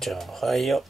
ちゃんおはよ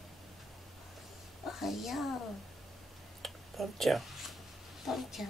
う。おはよパンちゃん。うポンちゃん。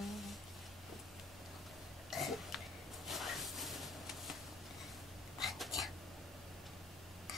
ちゃん。か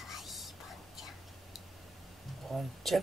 わいいポンちゃん。ポンちゃん。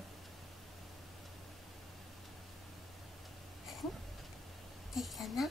どうし たの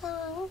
ポン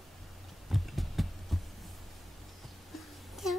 ちゃん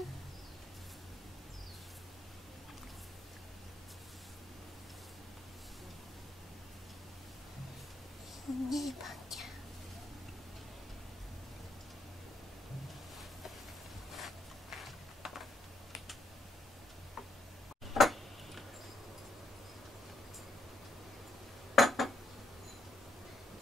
いいねポンちゃん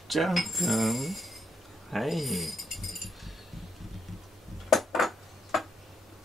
ジャン君。はい。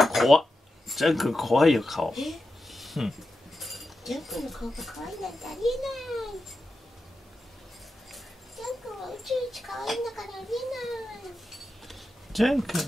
怖っ。ジャン君怖いよ顔。え？うん。ジャン君の顔が可愛いなんてありえないジャン君は宇宙一可愛いんだからありジャンくん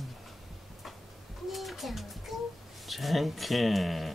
ジャン君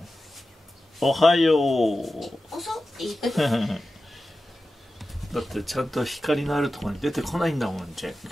おはようだってちゃんと光のあるところに出てこないんだもんジャン君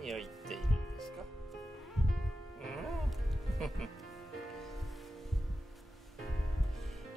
何を言っているんですか？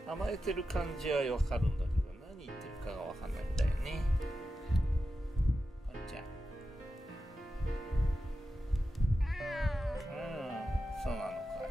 うん？甘えてる感じはわかるんだけど何言ってるかがわかんないんだよね。パンちゃん。うんそうなのかい。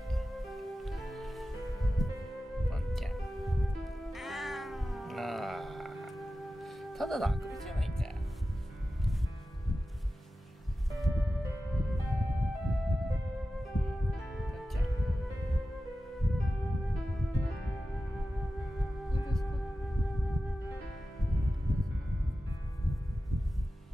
パンちゃん。ああただのあくびじゃない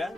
ジャン君。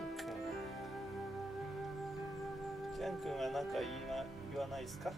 ジャン君は何か言いな言わないですか？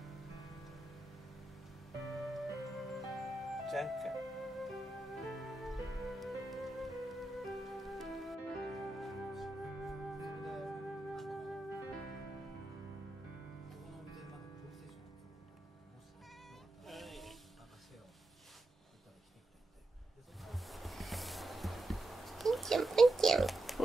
ジャン君。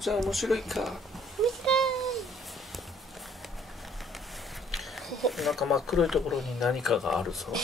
ちゃん面白いか。なんか真っ黒いところに何かがあるぞ。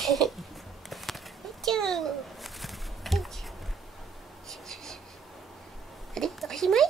あれ？おしまい？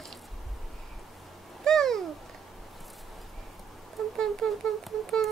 パン。パンパンパンパンパン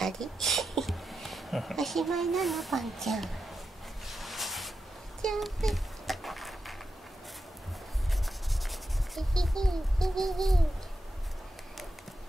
パンあれ？おしまいなの？パンちゃんじゃん。ヒヒヒヒヒヒ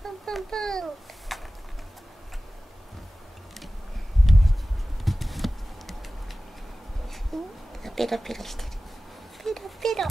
ポンポンポンうんペロペロしてるペロペロパ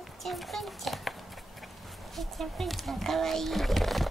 ンちゃんパンちゃんパンちゃんパンちゃんかわいい